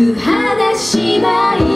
く花しまい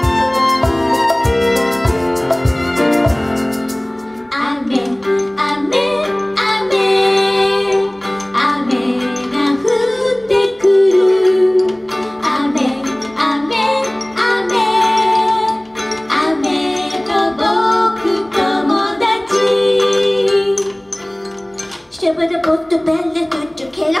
ばらぼっとばらどっとケロ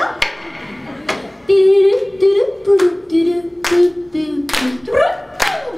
ドゥルドゥルプルドゥルプルプルプルプル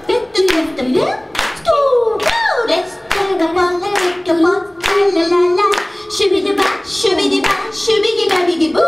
ベッドゥルドゥルストーブレステがパレットボッタラララシュビデバシュビデバシュビデバビデブー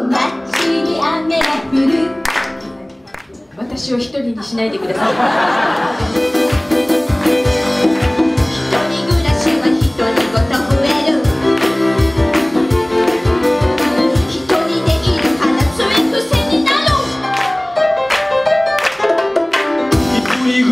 ウーマッチに雨が降る私を一人にしないでください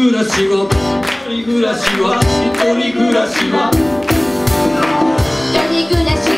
暮らしは一人暮らしは。一人暮らしは一人暮らしは。